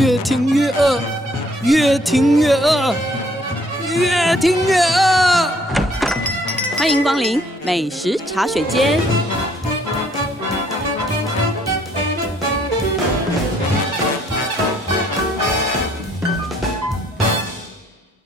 越听越饿，越听越饿，越听越饿。欢迎光临美食茶水间。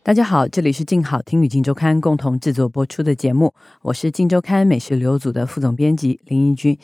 大家好，这里是静好听与静周刊共同制作播出的节目，我是静周刊美食旅游组的副总编辑林义君。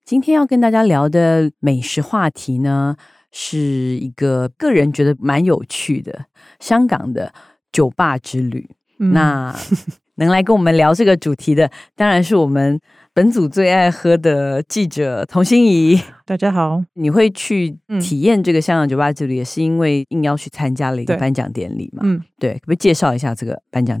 今天要跟大家聊的美食话题呢，是一个个人觉得蛮有趣的香港的酒吧之旅。嗯、那 能来跟我们聊这个主题的，当然是我们本组最爱喝的记者童心怡。大家好，你会去体验这个香港酒吧之旅，也是因为应邀去参加了一个颁奖典礼嘛？嗯，对，可不可以介绍一下这个颁奖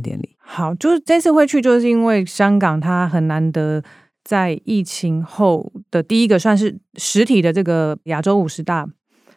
典礼？好，就是这次会去，就是因为香港它很难得。在疫情后的第一个算是实体的这个亚洲五十大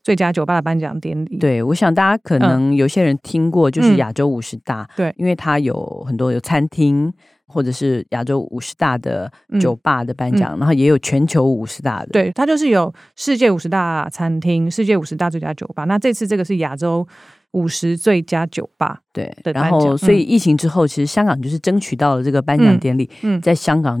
最佳酒吧的颁奖典礼，对，我想大家可能有些人听过，就是亚洲五十大，对、嗯，因为它有很多有餐厅或者是亚洲五十大的酒吧的颁奖，嗯、然后也有全球五十大的，对，它就是有世界五十大餐厅、世界五十大最佳酒吧，那这次这个是亚洲。五十最佳酒吧，对，然后所以疫情之后，其实香港就是争取到了这个颁奖典礼，嗯，在香港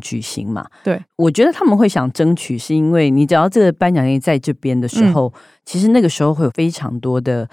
举行嘛。对，我觉得他们会想争取，是因为你只要这个颁奖典礼在这边的时候，其实那个时候会有非常多的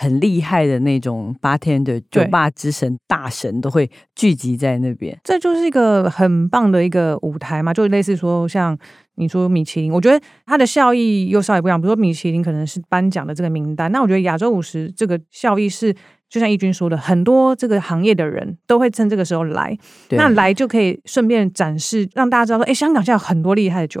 很厉害的那种 bartender 酒吧之神大神都会聚集在那边，这就是一个很棒的一个舞台嘛，就类似说像。你说米其林，我觉得它的效益又稍微不一样。比如说米其林可能是颁奖的这个名单，那我觉得亚洲五十这个效益是，就像义军说的，很多这个行业的人都会趁这个时候来，那来就可以顺便展示，让大家知道说，哎，香港现在有很多厉害的酒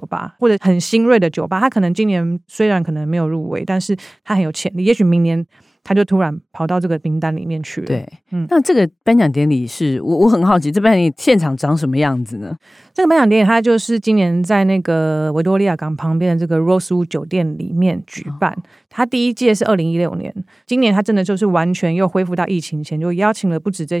吧，或者很新锐的酒吧，它可能今年虽然可能没有入围，但是它很有潜力，也许明年。他就突然跑到这个名单里面去了。对，嗯，那这个颁奖典礼是我我很好奇，这颁奖典礼现场长什么样子呢？这个颁奖典礼它就是今年在那个维多利亚港旁边的这个 Rosewood 酒店里面举办。它第一届是二零一六年，今年它真的就是完全又恢复到疫情前，就邀请了不止这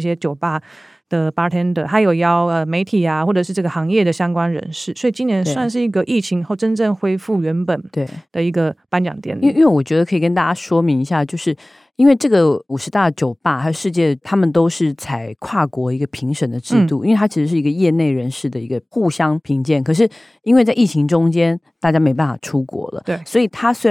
些酒吧的 bartender，还有邀呃媒体啊，或者是这个行业的相关人士，所以今年算是一个疫情后真正恢复原本对的一个颁奖典礼。因为因为我觉得可以跟大家说明一下，就是因为这个五十大酒吧还有世界，他们都是采跨国一个评审的制度，嗯、因为它其实是一个业内人士的一个互相评鉴。可是因为在疫情中间，大家没办法出国了，对，所以它虽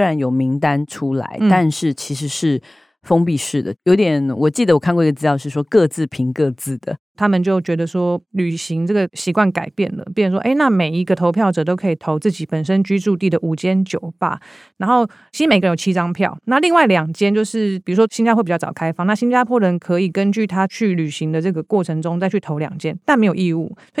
然有名单出来，嗯、但是其实是封闭式的，有点我记得我看过一个资料是说各自评各自的。他们就觉得说，旅行这个习惯改变了，变成说，哎，那每一个投票者都可以投自己本身居住地的五间酒吧，然后其实每个人有七张票，那另外两间就是，比如说新加坡比较早开放，那新加坡人可以根据他去旅行的这个过程中再去投两间，但没有义务，所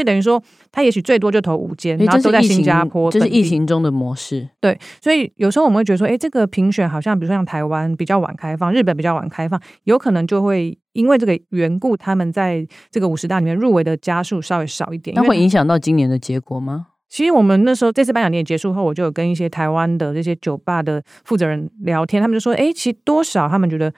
以等于说他也许最多就投五间，然后都在新加坡，这是疫情中的模式。对，所以有时候我们会觉得说，哎，这个评选好像，比如说像台湾比较晚开放，日本比较晚开放，有可能就会。因为这个缘故，他们在这个五十大里面入围的家数稍微少一点，那会影响到今年的结果吗？其实我们那时候这次颁奖典礼结束后，我就有跟一些台湾的这些酒吧的负责人聊天，他们就说：“哎，其实多少他们觉得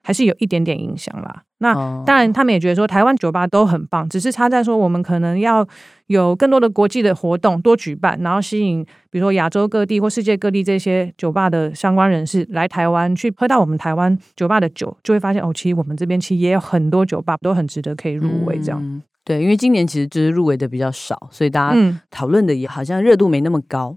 还是有一点点影响啦。”那当然，他们也觉得说台湾酒吧都很棒，只是差在说我们可能要有更多的国际的活动多举办，然后吸引比如说亚洲各地或世界各地这些酒吧的相关人士来台湾去喝到我们台湾酒吧的酒，就会发现哦，其实我们这边其实也有很多酒吧都很值得可以入围这样。嗯对，因为今年其实就是入围的比较少，所以大家讨论的也好像热度没那么高。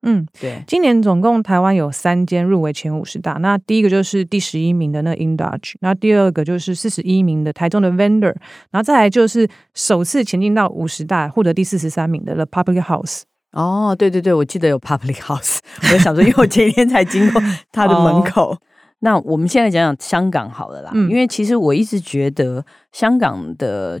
嗯，对。今年总共台湾有三间入围前五十大，那第一个就是第十一名的那个 Indulge，那第二个就是四十一名的台中的 Vendor，然后再来就是首次前进到五十大获得第四十三名的 The Public House。哦，对对对，我记得有 Public House，我就想说，因为我前一天才经过他的门口。哦那我们现在讲讲香港好了啦，嗯、因为其实我一直觉得香港的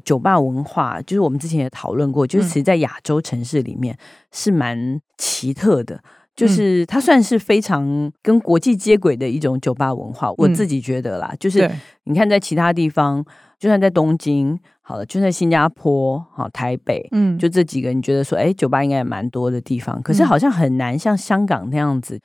酒吧文化，就是我们之前也讨论过，就是其实在亚洲城市里面是蛮奇特的，嗯、就是它算是非常跟国际接轨的一种酒吧文化。嗯、我自己觉得啦，就是你看在其他地方，就算在东京好了，就在新加坡好台北，嗯，就这几个你觉得说，哎，酒吧应该也蛮多的地方，可是好像很难像香港那样子，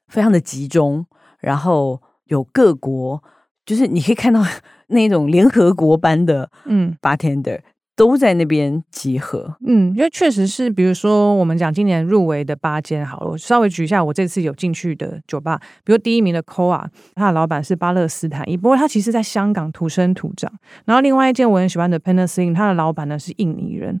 非常的集中，然后。有各国，就是你可以看到 那种联合国般的嗯，bartender 都在那边集合。嗯，因为确实是，比如说我们讲今年入围的八间，好了，我稍微举一下我这次有进去的酒吧，比如第一名的 Koa，他的老板是巴勒斯坦裔，不过他其实在香港土生土长。然后另外一间我很喜欢的 Penicillin，他的老板呢是印尼人。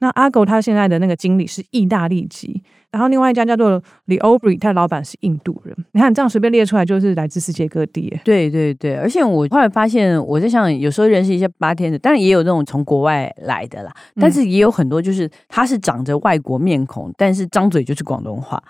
那阿狗他现在的那个经理是意大利籍。然后另外一家叫做 Aubrey，他的老板是印度人。你看这样随便列出来，就是来自世界各地。对对对，而且我后来发现，我在想，有时候认识一些八天的，当然也有那种从国外来的啦，但是也有很多就是他是长着外国面孔，但是张嘴就是广东话，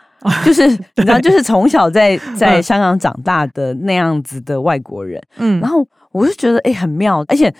就是你知道，就是从小在 在香港长大的那样子的外国人。嗯，然后我就觉得哎很妙，而且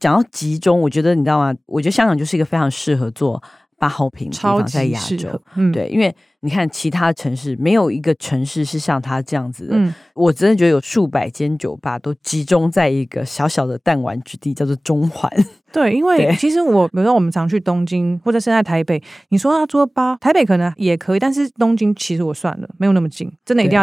讲到集中，我觉得你知道吗？我觉得香港就是一个非常适合做。八号坪超级在亚洲，嗯、对，因为你看其他城市没有一个城市是像它这样子的。嗯、我真的觉得有数百间酒吧都集中在一个小小的弹丸之地，叫做中环。对，因为其实我，比如说我们常去东京或者是在台北，你说要坐八，台北可能也可以，但是东京其实我算了，没有那么近，真的一定要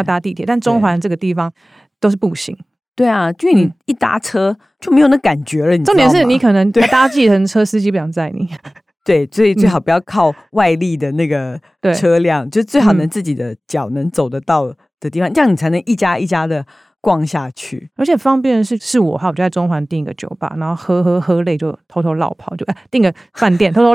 搭地铁。但中环这个地方都是步行。对啊，因为你一搭车就没有那感觉了。你重点是你可能 搭计程车，司机不想载你。对，所以最好不要靠外力的那个车辆，嗯、就最好能自己的脚能走得到的地方，嗯、这样你才能一家一家的。逛下去，而且方便的是，是我哈，我就在中环订一个酒吧，然后喝喝喝累就偷偷落跑，就哎订个饭店偷偷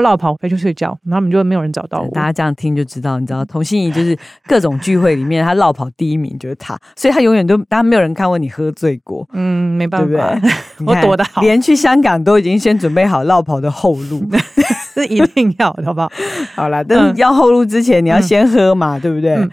落跑回去睡觉，然后我们就没有人找到我。大家这样听就知道，你知道童心怡就是各种聚会里面他落跑第一名就是他，所以他永远都大家没有人看过你喝醉过。嗯，没办法，对对？我躲得好，连去香港都已经先准备好落跑的后路，是一定要的，好不好？好啦，但是要后路之前你要先喝嘛，嗯、对不对？嗯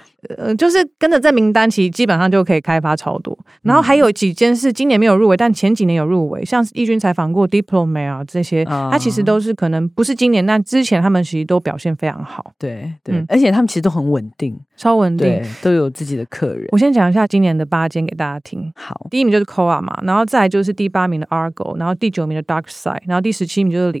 呃，就是跟着这名单，其实基本上就可以开发超多。然后还有几间是今年没有入围，但前几年有入围，像奕君采访过 Diplomat 啊这些，它、嗯、其实都是可能不是今年，但之前他们其实都表现非常好。对对，嗯、而且他们其实都很稳定，超稳定，都有自己的客人。我先讲一下今年的八间给大家听。好，第一名就是 Koa 嘛，然后再来就是第八名的 Argo，然后第九名的 Dark Side，然后第十七名就是 The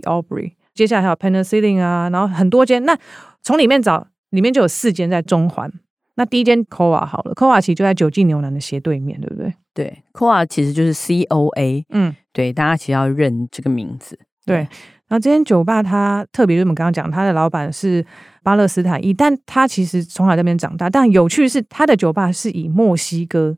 Aubrey，接下来还有 Penicillin 啊，然后很多间。那从里面找，里面就有四间在中环。那第一间 Koa 好了，Koa 其实就在九记牛腩的斜对面，对不对？对，Koa 其实就是 C O A，嗯，对，大家其实要认这个名字。对，然后这间酒吧它特别，就是我们刚刚讲，它的老板是巴勒斯坦裔，但他其实从小在那边长大。但有趣的是，他的酒吧是以墨西哥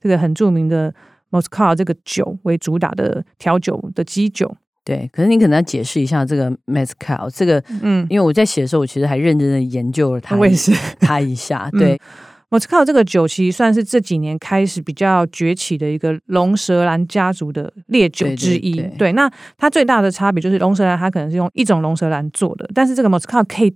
这个很著名的 Moscow 这个酒为主打的调酒的基酒。对，可是你可能要解释一下这个 Mezcal 这个，嗯，因为我在写的时候，我其实还认真的研究了它，我也是。它一下，对。嗯莫斯科这个酒其实算是这几年开始比较崛起的一个龙舌兰家族的烈酒之一。对，对，对，对，那它最大的差别就是龙舌兰它可能是用一种龙舌兰做的，但是这个莫斯科可以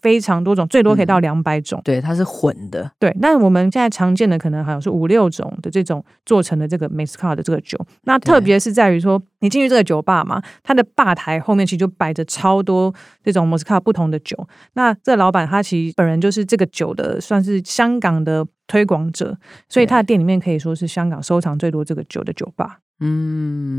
非常多种，最多可以到两百种。嗯。对，它是混的。对，那我们现在常见的可能好像是五六种的这种做成的这个莫斯科的这个酒。那特别是在于说，你进去这个酒吧嘛，它的吧台后面其实就摆着超多这种莫斯科不同的酒。那这个老板他其实本人就是这个酒的，算是香港的。推广者，所以他的店里面可以说是香港收藏最多这个酒的酒吧。嗯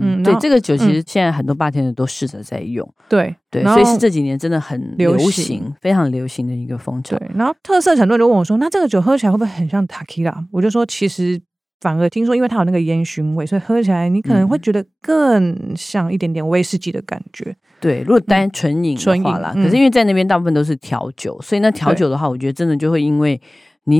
嗯，对，这个酒其实现在很多霸天的都试着在用。对对，所以是这几年真的很流行，非常流行的一个风潮。对，然后特色很多人就问我说：“那这个酒喝起来会不会很像 Tequila？” 我就说：“其实反而听说，因为它有那个烟熏味，所以喝起来你可能会觉得更像一点点威士忌的感觉。”对，如果单纯饮纯饮啦，可是因为在那边大部分都是调酒，所以那调酒的话，我觉得真的就会因为。你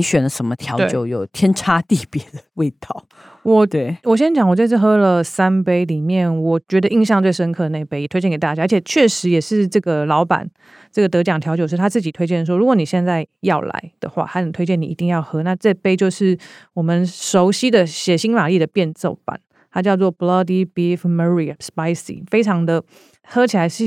选了什么调酒？有天差地别的味道。我对我先讲，我这次喝了三杯，里面我觉得印象最深刻的那杯，推荐给大家，而且确实也是这个老板，这个得奖调酒师他自己推荐说，如果你现在要来的话，他很推荐你一定要喝。那这杯就是我们熟悉的血腥玛丽的变奏版，它叫做 Bloody Beef Maria Spicy，非常的喝起来是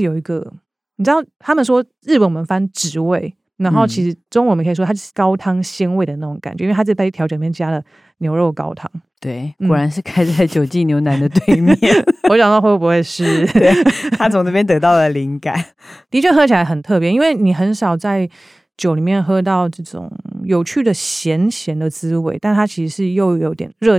有一个，你知道他们说日本我们翻职味。然后其实中文我们可以说它是高汤鲜味的那种感觉，因为它这杯调酒里面加了牛肉高汤。对，果然是开在九记牛腩的对面。我想到会不会是 对他从那边得到了灵感？的确喝起来很特别，因为你很少在酒里面喝到这种有趣的咸咸的滋味，但它其实是又有点热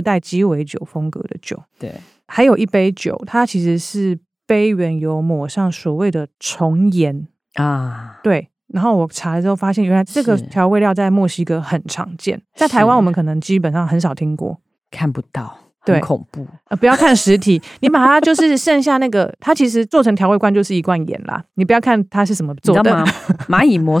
带鸡尾酒风格的酒。对，还有一杯酒，它其实是杯缘有抹上所谓的重盐啊，对。然后我查了之后发现，原来这个调味料在墨西哥很常见，在台湾我们可能基本上很少听过，看不到。对恐怖。呃，不要看实体，你把它就是 剩下那个，它其实做成调味罐就是一罐盐啦。你不要看它是什么做的，蚂蚁磨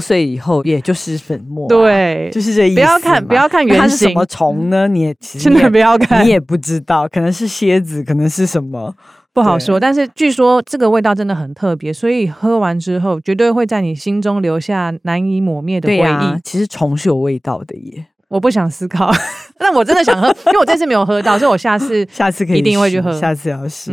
碎以后也就是粉末，啊，对，就是这意思。不要看，不要看原型，它是什么虫呢？你也其实真的不要看，你也不知道，可能是蝎子，可能是什么。不好说，但是据说这个味道真的很特别，所以喝完之后绝对会在你心中留下难以抹灭的回忆。啊、其实虫是有味道的耶，我不想思考，但我真的想喝，因为我这次没有喝到，所以我下次下次可以一定会去喝，下次要试。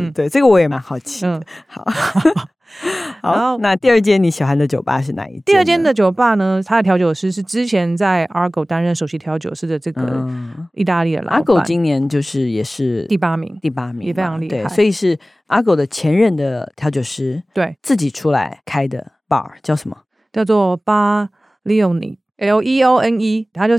嗯、对，这个我也蛮好奇。嗯，好。好，那第二间你喜欢的酒吧是哪一间？第二间的酒吧呢？他的调酒师是之前在 Argo 担任首席调酒师的这个意大利的老板。Argo 今年就是也是第八名，第八名也非常厉害。对，所以是 Argo 的前任的调酒师，对，自己出来开的 bar 叫什么？叫做 Bar Leone，L E O N E，它就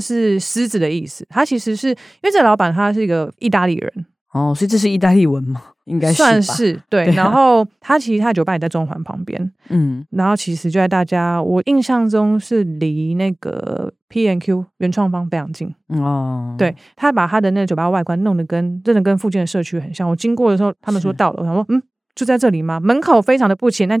是狮子的意思。他其实是因为这老板他是一个意大利人。哦，所以这是意大利文吗？应该算是对。对啊、然后他其实他的酒吧也在中环旁边，嗯，然后其实就在大家我印象中是离那个 P N Q 原创方非常近哦。对，他把他的那个酒吧外观弄得跟真的跟附近的社区很像。我经过的时候，他们说到了，我想说嗯，就在这里吗？门口非常的不起，但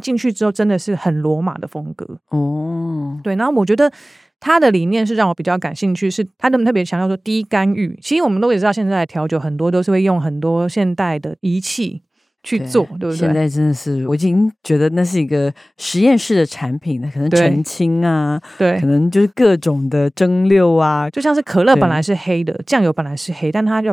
进去之后真的是很罗马的风格哦。对，然后我觉得。他的理念是让我比较感兴趣，是他特别强调说低干预。其实我们都也知道，现在的调酒很多都是会用很多现代的仪器去做，对，对不对？现在真的是，我已经觉得那是一个实验室的产品了，可能澄清啊，对，可能就是各种的蒸馏啊，就像是可乐本来是黑的，酱油本来是黑，但他就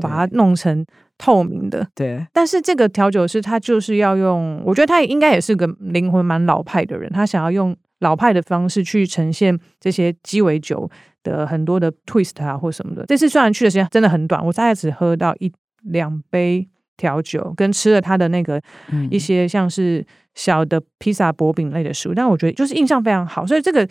把它弄成透明的，对。但是这个调酒师他就是要用，我觉得他应该也是个灵魂蛮老派的人，他想要用。老派的方式去呈现这些鸡尾酒的很多的 twist 啊，或什么的。这次虽然去的时间真的很短，我大概只喝到一两杯调酒，跟吃了他的那个一些像是小的披萨薄饼类的食物，但我觉得就是印象非常好。所以这个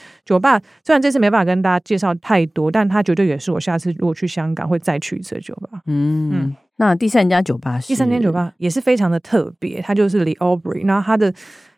酒吧虽然这次没办法跟大家介绍太多，但它绝对也是我下次如果去香港会再去一次的酒吧。嗯，嗯，那第三家酒吧是，第三间酒吧也是非常的特别，它就是 The Aubrey，然后它的。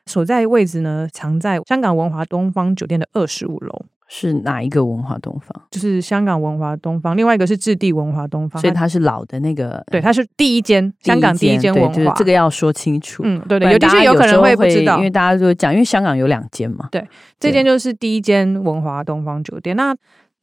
所在位置呢，藏在香港文华东方酒店的二十五楼。是哪一个文华东方？就是香港文华东方，另外一个是置地文华东方。所以它是老的那个，对，它是第一间香港第一间文华，就是这个要说清楚。嗯，对对，有的确有可能会不知道，因为大家就讲，因为香港有两间嘛。对，这间就是第一间文华东方酒店。那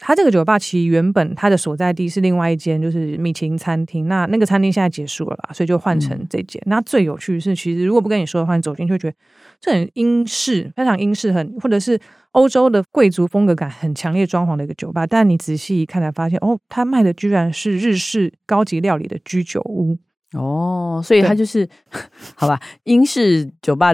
它这个酒吧其实原本它的所在地是另外一间，就是米其林餐厅。那那个餐厅现在结束了啦，所以就换成这间。嗯、那最有趣的是，其实如果不跟你说的话，你走进去会觉得这很英式，非常英式，很或者是欧洲的贵族风格感很强烈装潢的一个酒吧。但你仔细一看才发现，哦，它卖的居然是日式高级料理的居酒屋。哦，所以它就是 好吧，英式酒吧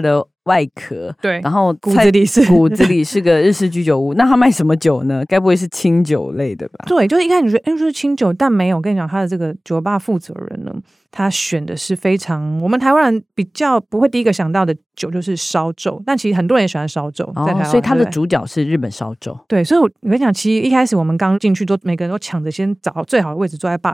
的。外壳对，然后骨子里是骨子里是个日式居酒屋。那他卖什么酒呢？该不会是清酒类的吧？对，就是一开始你觉得哎，就是清酒，但没有。我跟你讲，他的这个酒吧负责人呢，他选的是非常我们台湾人比较不会第一个想到的酒，就是烧酒。但其实很多人也喜欢烧酒，在台湾，哦，所以他的主角是日本烧酒。对，所以我跟你讲，其实一开始我们刚进去都每个人都抢着先找最好的位置坐在吧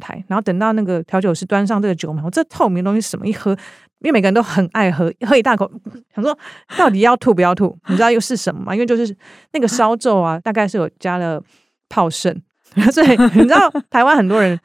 台，然后等到那个调酒师端上这个酒嘛，这透明的东西什么？一喝。因为每个人都很爱喝，喝一大口，想说到底要吐不要吐？你知道又是什么吗？因为就是那个烧酒啊，大概是有加了泡肾，所以你知道台湾很多人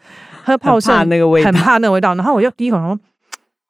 喝泡盛那个味，很怕那个味道。然后我就第一口说，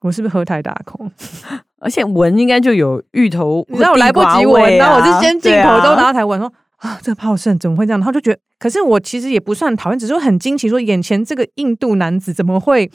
我是不是喝太大口？而且闻应该就有芋头、啊，你知道我来不及闻，然后我是先进口之后，然后才闻说啊，这个泡盛怎么会这样？然后就觉得，可是我其实也不算讨厌，只是很惊奇，说眼前这个印度男子怎么会？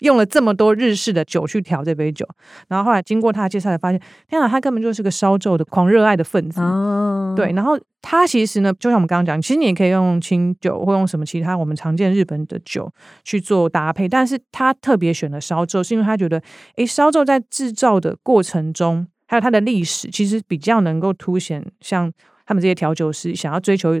用了这么多日式的酒去调这杯酒，然后后来经过他的介绍，才发现，天啊，他根本就是个烧酎的狂热爱的分子。哦、对，然后他其实呢，就像我们刚刚讲，其实你也可以用清酒或用什么其他我们常见日本的酒去做搭配，但是他特别选了烧酎，是因为他觉得，诶，烧酎在制造的过程中，还有它的历史，其实比较能够凸显像他们这些调酒师想要追求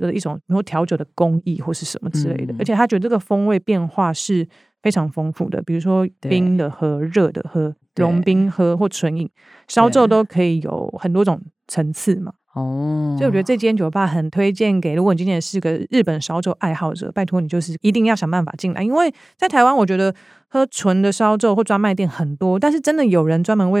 的一种，比如调酒的工艺或是什么之类的，嗯、而且他觉得这个风味变化是。非常丰富的，比如说冰的喝、热的喝、融冰喝或纯饮，烧酎都可以有很多种层次嘛。哦，所以我觉得这间酒吧很推荐给，如果你今天是个日本烧酒爱好者，拜托你就是一定要想办法进来，因为在台湾，我觉得喝纯的烧酒或专卖店很多，但是真的有人专门为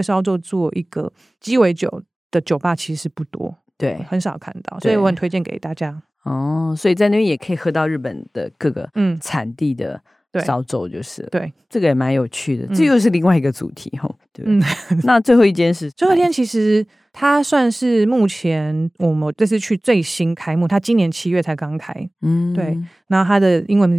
烧酒做一个鸡尾酒的酒吧其实不多，对，很少看到，所以我很推荐给大家。哦，所以在那边也可以喝到日本的各个嗯产地的。少走就是了。对，这个也蛮有趣的，这又是另外一个主题哈。对，那最后一间是最后一天，其实它算是目前我们这次去最新开幕，它今年七月才刚开。嗯，对。那它的英文名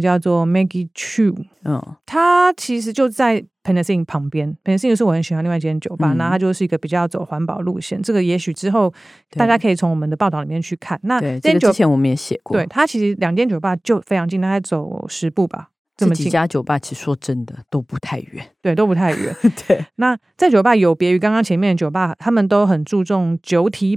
叫做 Maggie Chew。嗯，它其实就在 Pennsylvania 旁边。Pennsylvania 是我很喜欢另外一间酒吧，那它就是一个比较走环保路线。这个也许之后大家可以从我们的报道里面去看。那这间酒之前我们也写过，对，它其实两间酒吧就非常近，大概走十步吧。这么几家酒吧，其实说真的都不太远，对，都不太远。对，那在酒吧有别于刚刚前面的酒吧，他们都很注重酒体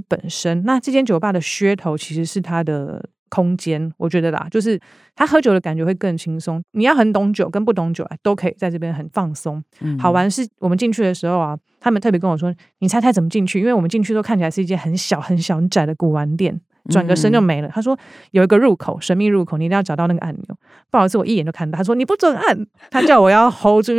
本身。那这间酒吧的噱头其实是它的空间，我觉得啦，就是他喝酒的感觉会更轻松。你要很懂酒跟不懂酒都可以在这边很放松。嗯、好玩是我们进去的时候啊，他们特别跟我说：“你猜猜怎么进去？”因为我们进去都看起来是一间很小很小很窄的古玩店。转个身就没了。他说有一个入口，神秘入口，你一定要找到那个按钮。不好意思，我一眼就看到。他说你不准按，他叫我要 hold 住，因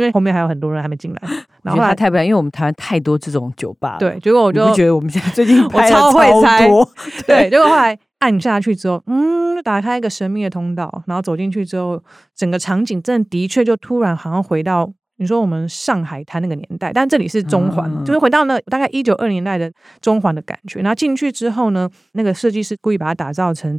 为后面还有很多人还没进来。然后他太不然，因为我们台湾太多这种酒吧。对，结果我就不觉得我们现在最近 我超会猜。对，结果后来按下去之后，嗯，打开一个神秘的通道，然后走进去之后，整个场景真的的确就突然好像回到。你说我们上海滩那个年代，但这里是中环，嗯、就是回到那大概一九二零年代的中环的感觉。然后进去之后呢，那个设计师故意把它打造成，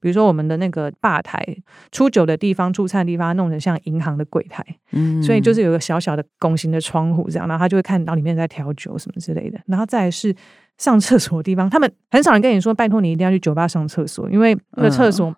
比如说我们的那个吧台、出酒的地方、出餐的地方，弄成像银行的柜台。嗯，所以就是有个小小的拱形的窗户这样，然后他就会看到里面在调酒什么之类的。然后再来是上厕所的地方，他们很少人跟你说，拜托你一定要去酒吧上厕所，因为那个厕所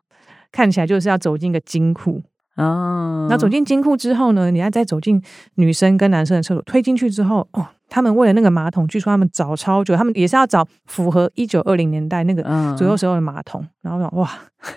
看起来就是要走进一个金库。哦，那走进金库之后呢，你要再走进女生跟男生的厕所，推进去之后，哦，他们为了那个马桶，据说他们找超久，他们也是要找符合一九二零年代那个左右时候的马桶，然后说哇，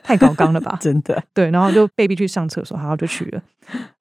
太高刚了吧，真的，对，然后就被逼去上厕所，然后就去了。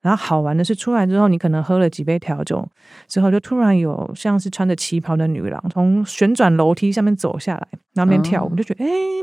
然后好玩的是，出来之后，你可能喝了几杯调酒之后，就突然有像是穿着旗袍的女郎从旋转楼梯下面走下来，然后那边跳舞，我就觉得哎。诶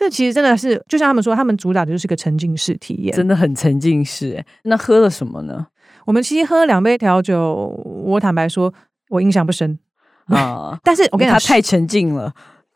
这其实真的是，就像他们说，他们主打的就是个沉浸式体验，真的很沉浸式。那喝了什么呢？我们其实喝了两杯调酒，我坦白说，我印象不深啊。但是我跟你讲，他太沉浸了，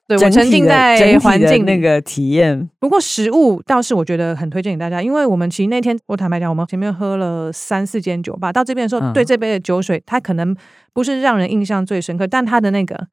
对，我沉浸在环境那个体验。不过食物倒是我觉得很推荐给大家，因为我们其实那天我坦白讲，我们前面喝了三四间酒吧，到这边的时候，对这杯的酒水，它可能不是让人印象最深刻，但它的那个。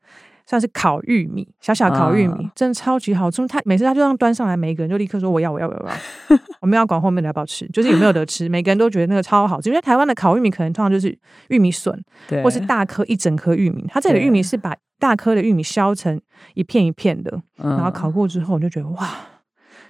算是烤玉米，小小烤玉米，啊、真的超级好吃。他每次他就这样端上来，每一个人就立刻说我要我要我要我要。我们 要管后面的要不要吃，就是有没有得吃。每个人都觉得那个超好吃，因为台湾的烤玉米可能通常就是玉米笋，对，或是大颗一整颗玉米。它这里的玉米是把大颗的玉米削成一片一片的，然后烤过之后，我就觉得哇，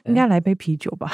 应该来杯啤酒吧。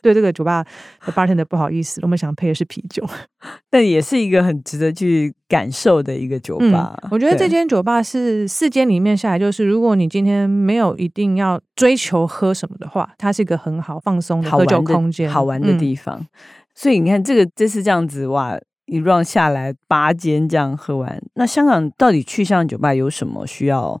对这个酒吧的 bartender 不好意思，我们想配的是啤酒，但也是一个很值得去感受的一个酒吧。嗯、我觉得这间酒吧是四间里面下来，就是如果你今天没有一定要追求喝什么的话，它是一个很好放松的喝酒空间，好玩的地方。嗯、所以你看，这个这次这样子哇，一 round 下来八间这样喝完，那香港到底去香港酒吧有什么需要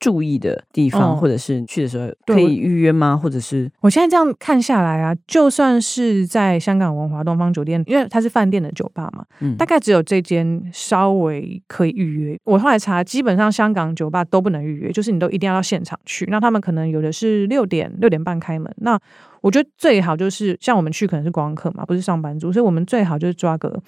注意的地方，或者是去的时候可以预约吗？或者是我现在这样看下来啊，就算是在香港文华东方酒店，因为它是饭店的酒吧嘛，嗯，大概只有这间稍微可以预约。我后来查，基本上香港酒吧都不能预约，就是你都一定要到现场去。那他们可能有的是六点六点半开门，那我觉得最好就是像我们去可能是观光客嘛，不是上班族，所以我们最好就是抓个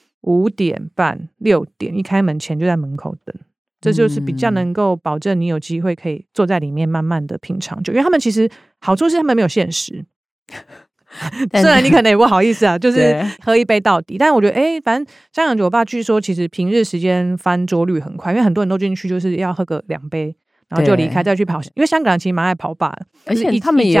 五点半六点一开门前就在门口等。这就是比较能够保证你有机会可以坐在里面慢慢的品尝酒，因为他们其实好处是他们没有限时，虽然你可能也不好意思啊，就是喝一杯到底。但我觉得，哎，反正香港酒吧据说其实平日时间翻桌率很快，因为很多人都进去就是要喝个两杯，然后就离开再去跑。因为香港人其实蛮爱跑吧，而且他们也有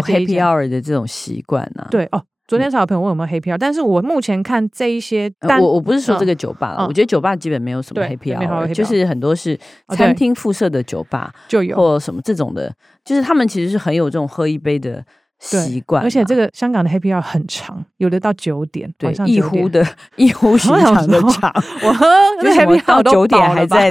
Happy Hour 的这种习惯呢。对哦。昨天才有朋友问有没有 Happy Hour，但是我目前看这一些单，我我不是说这个酒吧，我觉得酒吧基本没有什么 Happy Hour，就是很多是餐厅附设的酒吧就有。或什么这种的，就是他们其实是很有这种喝一杯的习惯，而且这个香港的 Happy Hour 很长，有的到九点，对，一壶的一壶寻常的长，我 喝就 Happy Hour 到九点还在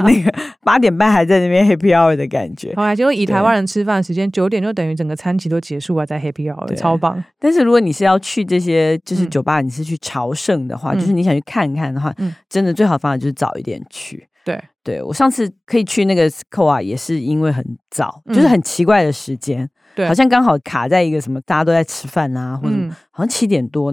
那个八点半还在那边 Happy Hour 的感觉。好来就以台湾人吃饭时间九点就等于整个餐期都结束了，在 Happy Hour 超棒。但是如果你是要去这些就是酒吧，你是去朝圣的话，就是你想去看看的话，真的最好方法就是早一点去。对对，我上次可以去那个扣啊，也是因为很早，嗯、就是很奇怪的时间，对，好像刚好卡在一个什么大家都在吃饭啊，或者好像七点多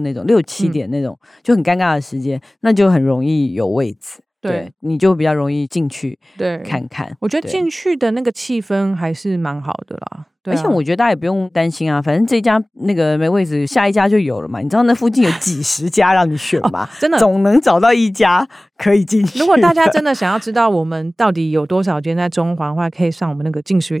那种，六七点那种，嗯、就很尴尬的时间，那就很容易有位置。对，你就比较容易进去对看看。我觉得进去的那个气氛还是蛮好的啦。对啊，而且我觉得大家也不用担心啊，反正这家那个没位置，下一家就有了嘛。你知道那附近有 几十家让你选吧？哦，真的总能找到一家可以进去。如果大家真的想要知道我们到底有多少间在中环的话，可以上我们那个镜时雨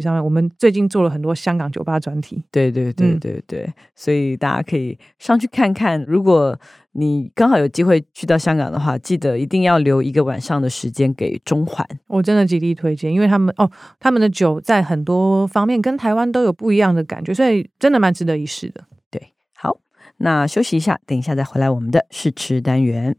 上面。我们最近做了很多香港酒吧专题。对对对对对，嗯，所以大家可以上去看看。如果你刚好有机会去到香港的话，记得一定要留一个晚上的时间给中环。我真的极力推荐，因为他们哦，他们的酒在很多方面跟台湾都有不一样的感觉，所以真的蛮值得一试的。对，好，那休息一下，等一下再回来我们的试吃单元。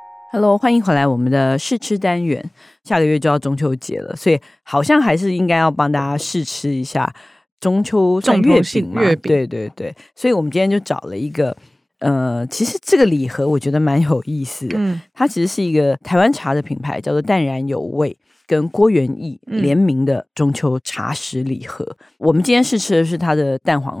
Hello，欢迎回来我们的试吃单元。下个月就要中秋节了，所以好像还是应该要帮大家试吃一下中秋月饼嘛。月饼，对对对。所以我们今天就找了一个，呃，其实这个礼盒我觉得蛮有意思的。嗯，它其实是一个台湾茶的品牌，叫做淡然有味。跟郭元益联名的中秋茶食礼盒，嗯、我们今天试吃的是它的蛋黄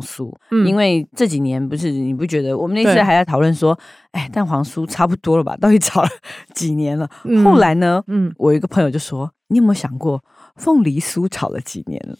酥，嗯、因为这几年不是你不觉得我们那次还在讨论说，对哎，蛋黄酥差不多了吧？到底炒了 几年了？嗯、后来呢，嗯，我一个朋友就说，你有没有想过，凤梨酥炒了几年了？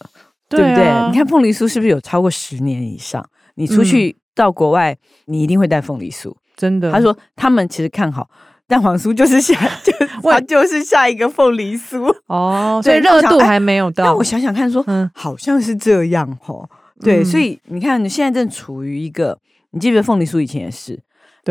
对，啊、对不对？你看凤梨酥是不是有超过十年以上？你出去到国外，嗯、你一定会带凤梨酥，真的。他说他们其实看好。蛋黄酥就是下，就 它就是下一个凤梨酥哦，所以热度还没有到。那我想想看说，说嗯，好像是这样哦。对，嗯、所以你看，你现在正处于一个，你记不记得凤梨酥以前也是，对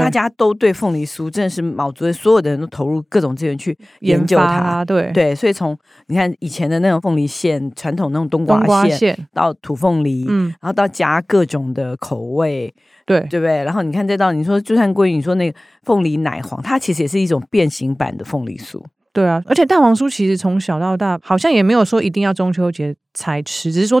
大家都对凤梨酥真的是卯足了，所有的人都投入各种资源去研究它。对对，所以从你看以前的那种凤梨馅，传统那种冬瓜馅，到土凤梨，嗯，然后到加各种的口味。对对不对？然后你看再到，你说就算归你说那个凤梨奶黄，它其实也是一种变形版的凤梨酥。对啊，而且蛋黄酥其实从小到大好像也没有说一定要中秋节才吃，只是说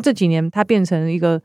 这几年它变成一个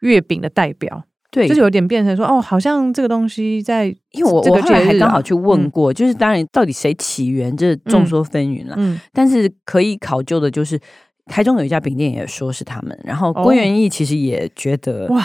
月饼的代表。对，就是有点变成说哦，好像这个东西在，因为我我后来还刚好去问过，嗯、就是当然到底谁起源，这众说纷纭了。嗯，但是可以考究的就是台中有一家饼店也说是他们，然后郭元义其实也觉得、哦、哇。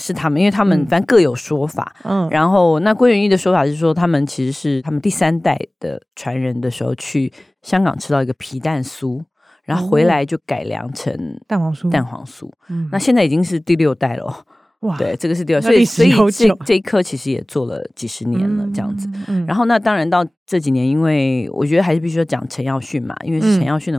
是他们，因为他们反正各有说法。嗯，然后那郭元义的说法是说，他们其实是他们第三代的传人的时候去香港吃到一个皮蛋酥，然后回来就改良成蛋黄酥。蛋黄酥，嗯，那现在已经是第六代了。哇，对，这个是第六代，所以所以这这一颗其实也做了几十年了，这样子。嗯，然后那当然到这几年，因为我觉得还是必须要讲陈耀训嘛，因为是陈耀训的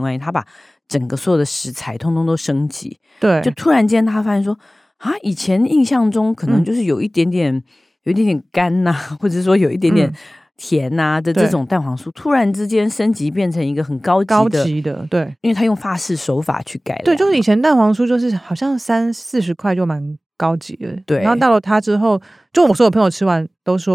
关系，他把整个所有的食材通通都升级。对，就突然间他发现说。啊，以前印象中可能就是有一点点，嗯、有一点点干呐、啊，或者说有一点点甜呐、啊、的这种蛋黄酥，突然之间升级变成一个很高级的，高级的，对，因为他用法式手法去改。对，就是以前蛋黄酥就是好像三四十块就蛮高级的，对。然后到了它之后，就我所有朋友吃完都说，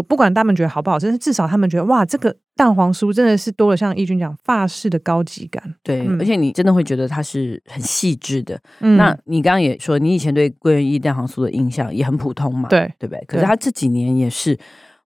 不管他们觉得好不好吃，但是至少他们觉得哇，这个。蛋黄酥真的是多了，像义军讲法式的高级感，对，嗯、而且你真的会觉得它是很细致的。嗯、那你刚刚也说，你以前对郭元益蛋黄酥的印象也很普通嘛，对，对不对？可是他这几年也是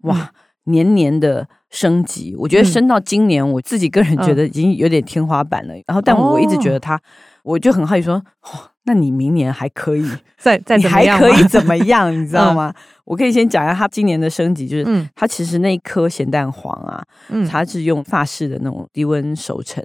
哇，年年的升级。嗯、我觉得升到今年，我自己个人觉得已经有点天花板了。嗯、然后，但我一直觉得他，哦、我就很好奇说，哦，那你明年还可以 再再怎么样？还可以怎么样？你知道吗？嗯我可以先讲一下他今年的升级，就是它其实那一颗咸蛋黄啊，它是用法式的那种低温熟成，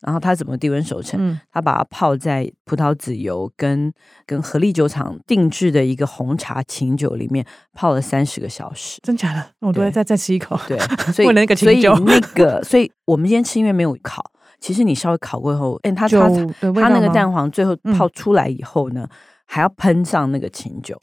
然后它怎么低温熟成？它把它泡在葡萄籽油跟跟合力酒厂定制的一个红茶琴酒里面泡了三十个小时，真假的？我都要再再吃一口。对，所以那个琴酒，那个，所以我们今天吃因为没有烤，其实你稍微烤过后，哎，它它它那个蛋黄最后泡出来以后呢，还要喷上那个琴酒。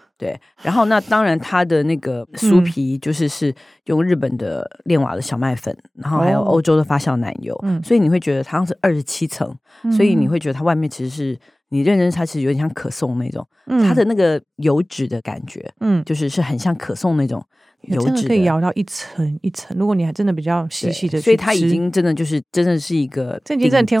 对，然后那当然，它的那个酥皮就是是用日本的炼瓦的小麦粉，然后还有欧洲的发酵奶油，嗯，所以你会觉得它像是二十七层，所以你会觉得它外面其实是你认真它其实有点像可颂那种，它的那个油脂的感觉，嗯，就是是很像可颂那种油脂可以摇到一层一层。如果你还真的比较细细的，所以它已经真的就是真的是一个这已经是天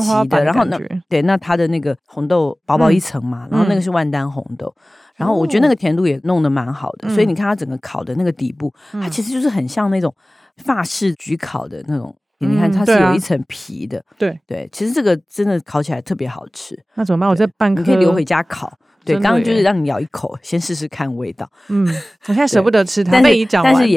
花板。然后那对，那它的那个红豆薄薄一层嘛，嗯、然后那个是万丹红豆，嗯、然后我觉得那个甜度也弄得蛮好的。哦、所以你看它整个烤的那个底部，嗯、它其实就是很像那种法式焗烤的那种。你看它是有一层皮的，对对，其实这个真的烤起来特别好吃。那怎么办？我这半颗你可以留回家烤。对，刚刚就是让你咬一口，先试试看味道。嗯，我现在舍不得吃它，但是但是也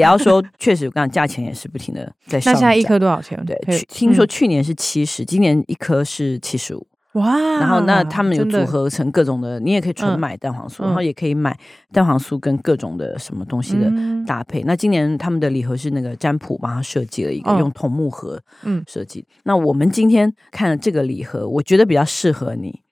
要说，确实我刚刚价钱也是不停的在上涨。那现在一颗多少钱？对，听说去年是七十，今年一颗是七十五。哇！然后那他们有组合成各种的，你也可以纯买蛋黄酥，然后也可以买蛋黄酥跟各种的什么东西的搭配。那今年他们的礼盒是那个占卜帮他设计了一个用桐木盒嗯设计。那我们今天看了这个礼盒，我觉得比较适合你。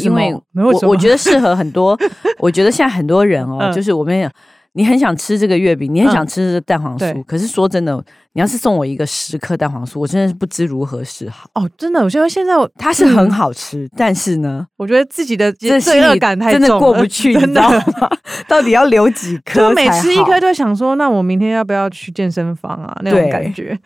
因为我我觉得适合很多，我觉得现在很多人哦，就是我们你很想吃这个月饼，你很想吃这个蛋黄酥，可是说真的，你要是送我一个十颗蛋黄酥，我真的是不知如何是好。哦，真的，我觉得现在它是很好吃，但是呢，我觉得自己的罪恶感真的过不去，你知道吗？到底要留几 颗？每吃一颗就想说，那我明天要不要去健身房啊？那种感觉，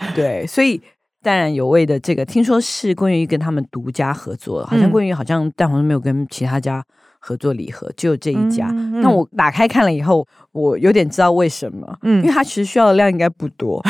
对，所以。淡然有味的这个，听说是桂圆意跟他们独家合作，好像桂圆意好像蛋黄都没有跟其他家合作礼盒，只有这一家。那嗯、那我打开看了以后，我有点知道为什么，嗯，因为它其实需要的量应该不多，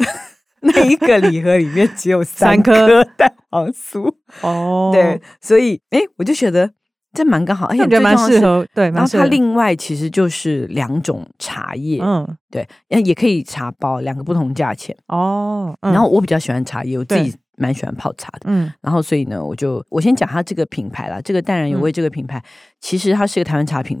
那一个礼盒里面只有三颗。蛋黄酥。哦，对，所以哎，我就觉得。这蛮刚好，而且觉得蛮适合。对，然后它另外其实就是两种茶叶，嗯，对，也可以茶包，两个不同价钱哦。然后我比较喜欢茶叶，我自己。蛮喜欢泡茶的，嗯，然后所以呢，我就我先讲它这个品牌啦。这个淡然有味这个品牌，嗯、其实它是一个台湾茶品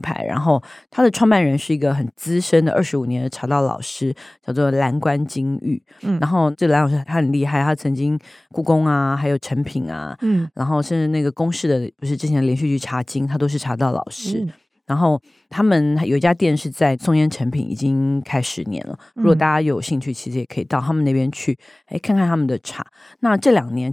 牌，然后它的创办人是一个很资深的二十五年的茶道老师，叫做蓝关金玉。嗯，然后这个蓝老师他很厉害，他曾经故宫啊，还有成品啊，嗯，然后甚至那个公式的不是之前连续剧《茶经》，他都是茶道老师。嗯然后他们有一家店是在松烟成品，已经开十年了。如果大家有兴趣，其实也可以到他们那边去，哎，看看他们的茶。那这两年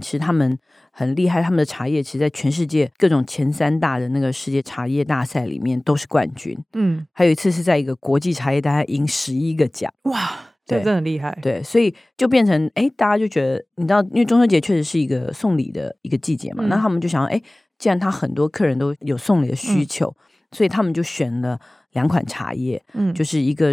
其实他们很厉害，他们的茶叶其实，在全世界各种前三大的那个世界茶叶大赛里面都是冠军。嗯，还有一次是在一个国际茶叶大赛赢十一个奖。哇，对，这真的很厉害。对，所以就变成哎，大家就觉得，你知道，因为中秋节确实是一个送礼的一个季节嘛，嗯、那他们就想，哎，既然他很多客人都有送礼的需求。嗯所以他们就选了两款茶叶，嗯，就是一个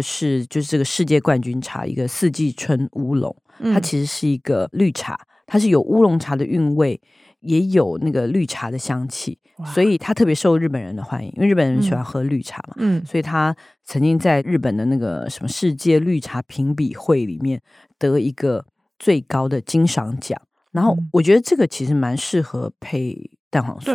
是就是这个世界冠军茶，一个四季春乌龙，它其实是一个绿茶，它是有乌龙茶的韵味，也有那个绿茶的香气，所以它特别受日本人的欢迎，因为日本人喜欢喝绿茶嘛，嗯，所以他曾经在日本的那个什么世界绿茶评比会里面得一个最高的金赏奖，然后我觉得这个其实蛮适合配。蛋黄酥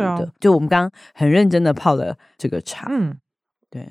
的，啊、就我们刚刚很认真的泡了这个茶，嗯，对，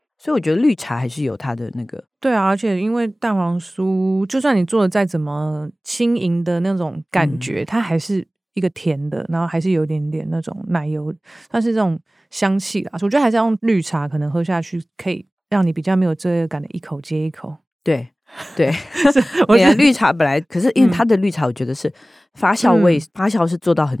所以我觉得绿茶还是有它的那个，对啊，而且因为蛋黄酥，就算你做的再怎么轻盈的那种感觉，嗯、它还是一个甜的，然后还是有一点点那种奶油，但是这种香气啦，我觉得还是要用绿茶，可能喝下去可以让你比较没有罪恶感的一口接一口，对对，我觉得绿茶本来可是因为它的绿茶，我觉得是发酵味，嗯、发酵是做到很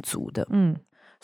足的，嗯。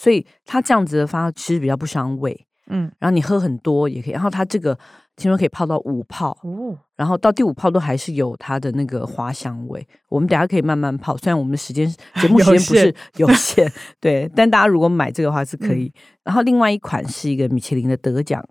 所以它这样子的发其实比较不伤胃，嗯，然后你喝很多也可以，然后它这个听说可以泡到五泡，哦，然后到第五泡都还是有它的那个花香味。我们等下可以慢慢泡，虽然我们的时间节目 时间不是有限，对，但大家如果买这个的话是可以。嗯、然后另外一款是一个米其林的得奖。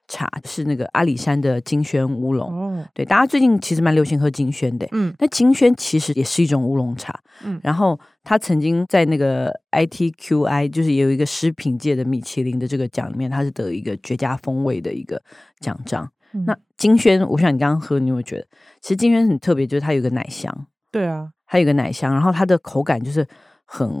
茶是那个阿里山的金萱乌龙，哦、对，大家最近其实蛮流行喝金萱的，嗯，那金萱其实也是一种乌龙茶，嗯，然后他曾经在那个 ITQI，就是也有一个食品界的米其林的这个奖里面，他是得一个绝佳风味的一个奖章。嗯、那金萱，我想你刚刚喝，你有没有觉得其实金萱很特别，就是它有个奶香，对啊，它有个奶香，然后它的口感就是很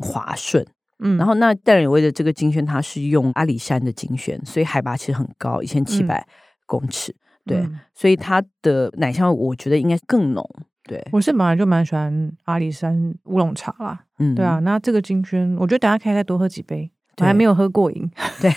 滑顺。嗯，然后那淡然有味的这个金萱，它是用阿里山的金萱，所以海拔其实很高，一千七百公尺，嗯、对，嗯、所以它的奶香我觉得应该更浓。对，我是。本来就蛮喜欢阿里山乌龙茶啦，嗯，对啊，那这个金萱，我觉得大家可以再多喝几杯，对我还没有喝过瘾。对，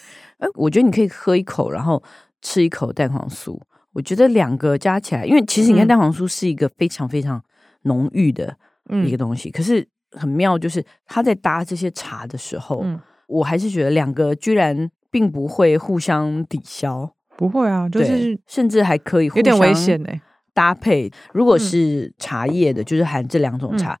哎，我觉得你可以喝一口，然后吃一口蛋黄酥，我觉得两个加起来，因为其实你看蛋黄酥是一个非常非常浓郁的一个东西，嗯、可是。很妙，就是他在搭这些茶的时候，嗯、我还是觉得两个居然并不会互相抵消，不会啊，就是甚至还可以互相有点危险呢、欸。搭配，如果是茶叶的，就是含这两种茶，嗯、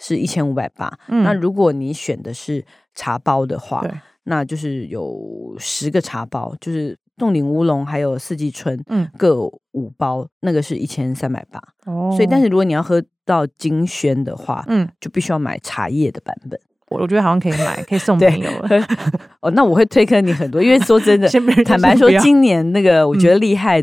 是一千五百八。那如果你选的是茶包的话，嗯、那就是有十个茶包，就是冻顶乌龙还有四季春，嗯，各五包，那个是一千三百八。哦，所以但是如果你要喝到金萱的话，嗯，就必须要买茶叶的版本。我我觉得好像可以买，可以送 朋友了。哦，那我会推坑你很多，因为说真的，坦白说，今年那个我觉得厉害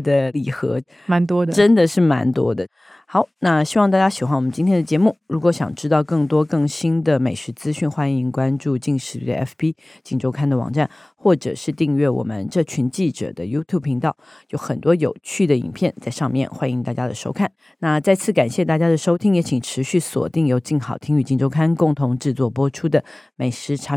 的礼盒蛮多的，真的是蛮多的。好，那希望大家喜欢我们今天的节目。如果想知道更多更新的美食资讯，欢迎关注镜食的 FB、镜周刊的网站，或者是订阅我们这群记者的 YouTube 频道，有很多有趣的影片在上面，欢迎大家的收看。那再次感谢大家的收听，也请持续锁定由静好听与镜周刊共同制作播出的美食茶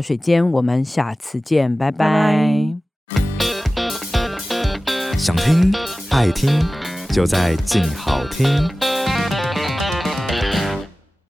水间。我们下次见，拜拜。想听爱听，就在静好听。